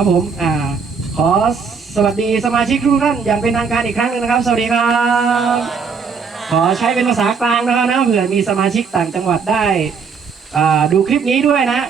ครับผมอ่าขอสวัสดีสมาชิกทุกท่านอย่างเป็นทางการอีกครั้งหนึ่งนะครับ สวัสดีครับ ขอใช้เป็นภาษากลางนะครับนะเผื่อมีสมาชิกต่างจังหวัดได้อ่าดูคลิปนี้ด้วยนะ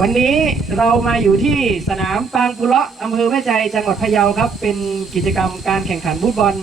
วันนี้เรามาอยู่ที่สนามปางกุเลาะอำเภอแม่ใจจังหวัดพะเยาครับ เป็นกิจกรรมการแข่งขันฟุตบอล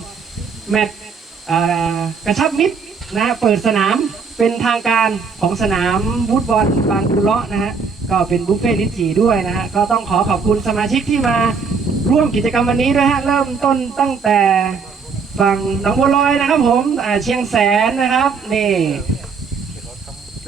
แมตช์อ่ากระชับมิตรนะเปิดสนามเป็นทางการของสนามฟุตบอลปางกุเลาะนะฮะ ก็เป็นบุฟเฟ่ต์ลิ้นจี่ด้วยนะฮะก็ต้องขอขอบคุณสมาชิกที่มาร่วมกิจกรรมวันนี้ด้วยฮะเริ่มต้นตั้งแต่ฝั่งหนองบัวลอยนะครับผมอ่าเชียงแสนนะครับนี่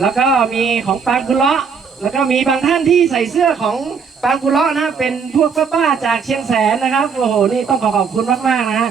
แล้วก็มีของปางกุเลาะแล้วก็มีบางท่านที่ใส่เสื้อของปางกุเลาะนะเป็นพวกป้าๆจากเชียงแสนนะครับโอ้โหนี่ต้องขอขอบคุณมากๆนะฮะ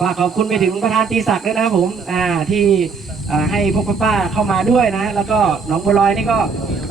ฝากขอบคุณไปถึงประธานตีศักดิ์ด้วยนะครับผมอ่าที่อ่าให้พวกป้าๆเข้ามาด้วยนะ แล้วก็หนองบัวลอยนี่ก็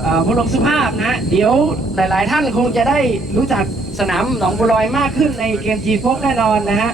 อ่าผู้ลงสุภาพนะ เดี๋ยวหลาย ๆ ท่านคงจะได้รู้จักสนามหนองบัวลอยมากขึ้นในเกมจีโฟกแน่นอนนะฮะ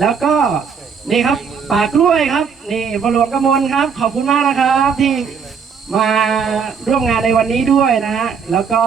แล้วก็นี่ครับป่ากล้วยครับนี่พลหลวงกมลครับ ขอบคุณมากนะครับที่มาร่วมงานในวันนี้ด้วยนะฮะ แล้วก็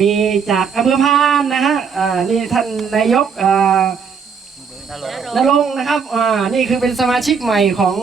มีจากอำเภอพานนะฮะนี่ท่านนายกนรงนะครับอ่านี่คือเป็นสมาชิกใหม่ของ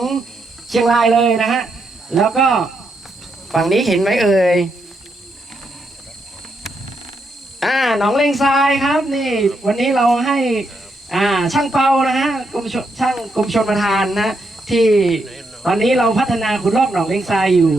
เชียงรายเลยนะฮะ แล้วก็ ฝั่งนี้เห็นไหมเอ่ย อ่าหนองเลงทรายครับนี่ วันนี้เราให้ อ่า ช่างเปานะฮะกรมชช่างกรมชลประทานนะ ที่ตอนนี้เราพัฒนาขุดลอกหนองเลงทรายอยู่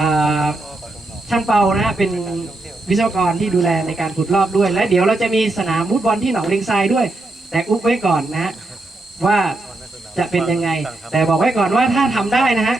อ่าช่างเปานะฮะเป็นวิศวกรที่ดูแลในการขุดลอกด้วย และเดี๋ยวเราจะมีสนามฟุตบอลที่หนองเลงทรายด้วย แต่อุบไว้ก่อนนะฮะว่าจะเป็นยังไง แต่บอกไว้ก่อนว่าถ้าทำได้นะฮะ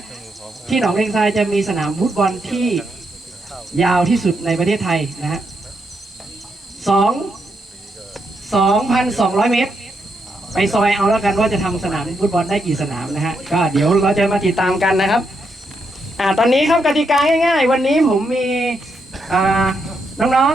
ที่หนองเลงทรายจะมีสนามฟุตบอลที่ยาวที่สุดในประเทศไทยนะฮะสองสองพันสองร้อยเมตร ไปซอยเอาแล้วกันว่าจะทำสนามฟุตบอลได้กี่สนามนะฮะ ก็เดี๋ยวเราจะมาติดตามกันนะครับ อ่า ตอนนี้ครับกติกาง่าย ๆ วันนี้ผมมีอ่าน้อง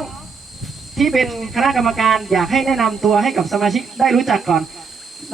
ๆที่เป็นคณะกรรมการอยากให้แนะนำตัวให้กับสมาชิกได้รู้จักก่อน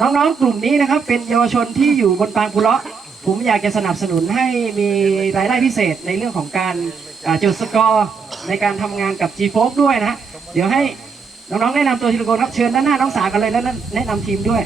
น้องๆกลุ่มนี้นะครับ เป็นเยาวชนที่อยู่บนปางกุเลาะ ผมอยากจะสนับสนุนให้มีรายได้พิเศษในเรื่องของการอ่าจดสกอร์ในการทำงานกับ G f o ด้วยนะฮะเดี๋ยวให้น้องๆแนะนำตัวทีละคนครับเชิญด้านหน้าน้องสากันเลยแล้วแนะนำทีมด้วย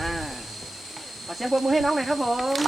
อ่าขอเสียงปรบมือให้น้องหน่อยครับผม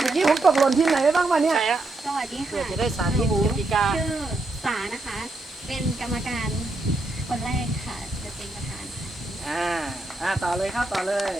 เมื่อกี้ผมตกหล่นทีมไหนไปบ้างวะเนี่ยสวัสดีเพื่อค่ะจะได้สาธิตกติกาชื่อสานะคะ เป็นกรรมการคนแรกค่ะ จะเป็นประธานค่ะอ่า อ่าต่อเลยครับต่อเลย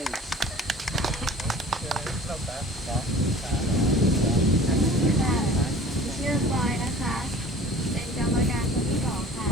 เชื่อบอยนะคะ เป็นกรรมการคนที่สองค่ะ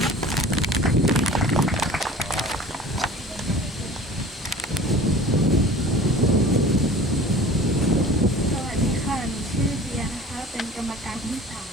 สวัสดีค่ะหนูชื่อเดียนะคะ เป็นกรรมการคนที่สาม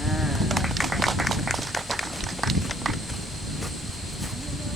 อ่า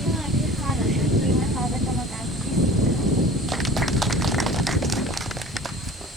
สวัสดีค่ะหนูชื่อจีนะคะ เป็นกรรมการคนที่สี่ค่ะ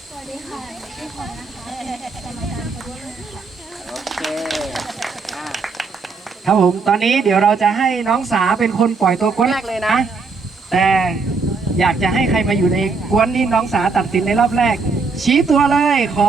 สวัสดีค่ะหนูชื่อพลอยนะคะเป็นกรรมการคนที่ห้าค่ะ โอเค อ่า ครับผมตอนนี้เดี๋ยวเราจะให้น้องสาเป็นคนปล่อยตัวกวนแรกเลยนะ แต่อยากจะให้ใครมาอยู่ในกวนนี้น้องสาตัดสินในรอบแรก ชี้ตัวเลยขอ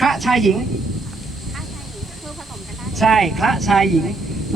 คระชายหญิงถ้าชายหญิงคือผสมกันได้ใช่คระชายหญิง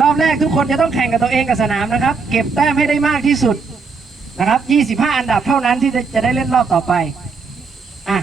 รอบแรกทุกคนจะต้องแข่งกับตัวเองกับสนามนะครับ เก็บแต้มให้ได้มากที่สุดนะครับ 25 อันดับเท่านั้นที่จะจะได้เล่นรอบต่อไปอะ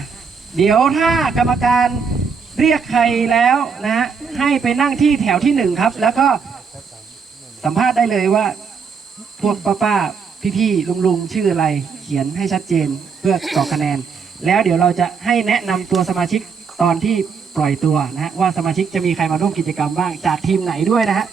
เดี๋ยวถ้ากรรมการ เรียกใครแล้วนะให้ไปนั่งที่แถวที่หนึ่งครับ แล้วก็สัมภาษณ์ได้เลยว่า พวกป้าป้าพี่พี่ลุงลุงๆชื่ออะไร เขียนให้ชัดเจนเพื่อกรอกคะแนน แล้วเดี๋ยวเราจะให้แนะนำตัวสมาชิกตอนที่ปล่อยตัวนะฮะว่าสมาชิกจะมีใครมาร่วมกิจกรรมบ้างจากทีมไหนด้วยนะฮะ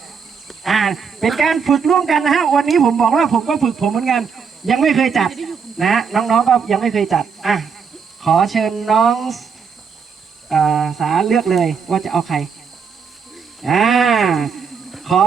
อ่าเป็นการฝึกร่วมกันนะฮะวันนี้ผมบอกว่าผมก็ฝึกผมเหมือนกัน ยังไม่เคยจัดนะฮะน้องๆก็ยังไม่เคยจัดอะขอเชิญน้อง สาเลือกเลยว่าจะเอาใครอ่าขอ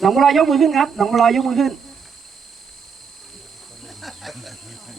หนองบัวลอยยกมือขึ้นครับหนองบัวลอยยกมือขึ้น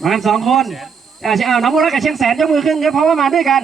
มาสองคนอ่าเอาหนองบัวลอยกับเชียงแสนยกมือขึ้นเพราะว่ามาด้วยกัน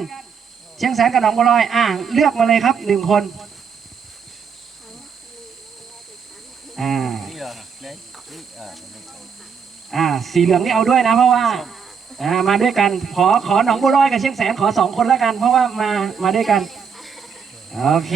เชียงแสนกับหนองบัวลอยอ่าเลือกมาเลยครับหนึ่งคนอ่าอ่าสีเหลืองนี่เอาด้วยนะเพราะว่า อ่ามาด้วยกัน ขอขอหนองบัวลอยกับเชียงแสนขอสองคนแล้วกัน เพราะว่ามามาด้วยกัน โอเค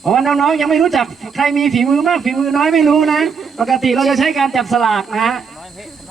เพราะว่าน้องๆยังไม่รู้จักใครมีฝีมือมากฝีมือน้อยไม่รู้นะ ปกติเราจะใช้การจับสลากนะฮะ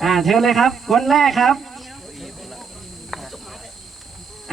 อ่าเชิญเลยครับ คนแรกครับ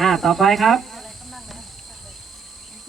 อ่าต่อไปครับ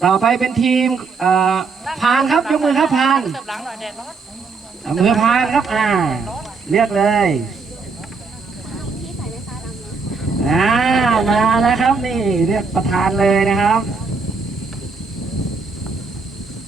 ต่อไปเป็นทีมเอ่อพานครับยกมือครับพานเอามือพานครับอ่า เลือกเลยที่ใส่ไฟฟ้าดำเนาะอ่ามาแล้วครับนี่เรียกประธานเลยนะครับ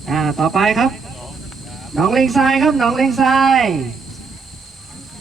อ่าต่อไปครับน้องเลงทรายครับน้องเลงทราย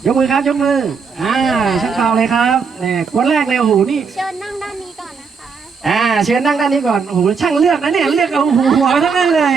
ยกมือครับยกมืออ่าช่างข่าวเลยครับเนี่ยคนแรกเลยโอ้โหนี่เชิญนั่งด้านนี้ก่อนนะคะอ่าเชิญนั่งด้านนี้ก่อนโอ้โหช่างเลือกนะเนี่ยเลือกเอาหัวหัวไปทั้งนั้นเลย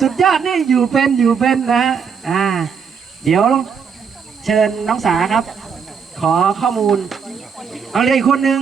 สุดยอดนี่อยู่เป็นอยู่เป็นนะฮะอ่า เดี๋ยว เชิญน้องสาครับ ขอข้อมูล เอาเลยอีกคนนึง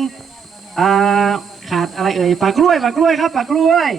อ่าขาดอะไรเอ่ยปากกล้วยปากกล้วยครับปากกล้วย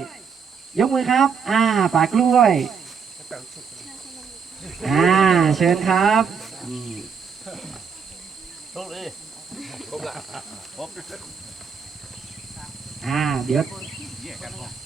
ยกมือครับ อ่าปากกล้วยอ่าเชิญครับอืมอ่าเดี๋ยว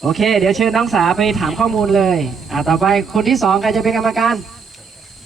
โอเค เดี๋ยวเชิญน้องสาไปถามข้อมูลเลย อ่าต่อไปคนที่สองใครจะเป็นกรรมการ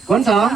คนสอง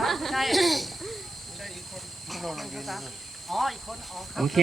โอเค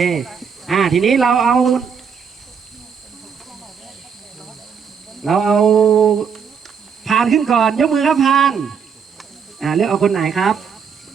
อ่า ทีนี้เราเอา เราเอาพานขึ้นก่อน ยกมือครับพาน อ่า เลือกเอาคนไหนครับ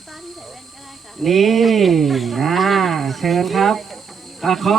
ป้าที่ใส่แว่นก็ได้ค่ะนี่อ่าเชิญครับอ่าขอ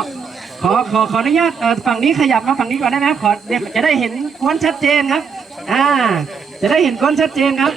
ขอขอขออนุญาตเอ่อฝั่งนี้ขยับมาฝั่งนี้ก่อนได้ไหมครับขอเดี๋ยวจะได้เห็นก้นชัดเจนครับ อ่า จะได้เห็นก้นชัดเจนครับ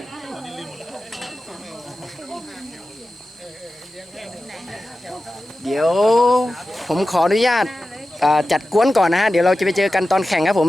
เดี๋ยวผมขออนุญาตจัดกวนก่อนนะฮะ เดี๋ยวเราจะไปเจอกันตอนแข่งครับผม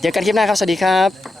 เจอกันคลิปหน้าครับ สวัสดีครับ